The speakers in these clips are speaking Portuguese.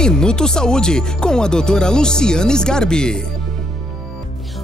Minuto Saúde, com a doutora Luciane Sgarbi.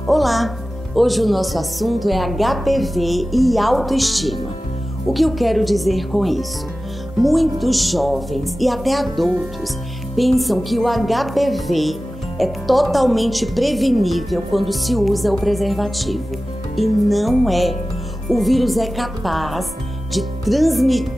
Olá, hoje o nosso assunto é HPV e autoestima. O que eu quero dizer com isso? Muitos jovens e até adultos pensam que o HPV é totalmente prevenível quando se usa o preservativo. E não é. O vírus é capaz de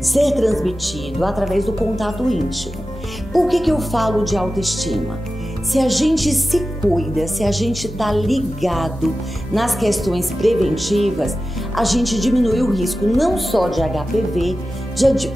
ser transmitido através do contato íntimo. Por que, que eu falo de autoestima? Se a gente se cuida, se a gente está ligado nas questões preventivas, a gente diminui o risco não só de HPV,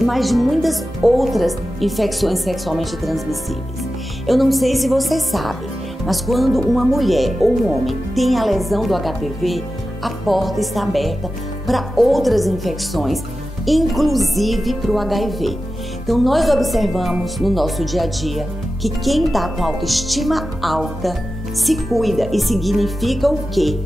mas de muitas outras infecções sexualmente transmissíveis. Eu não sei se você sabe, mas quando uma mulher ou um homem tem a lesão do HPV, a porta está aberta para outras infecções, inclusive para o HIV. Então, nós observamos no nosso dia a dia que quem está com autoestima alta se cuida e significa o quê?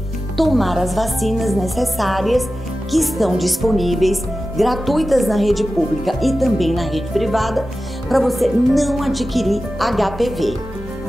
Tomar as vacinas necessárias que estão disponíveis, gratuitas na rede pública e também na rede privada, para você não adquirir HPV.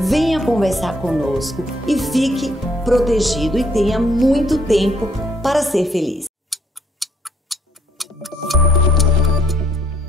Venha conversar conosco e fique protegido e tenha muito tempo para ser feliz.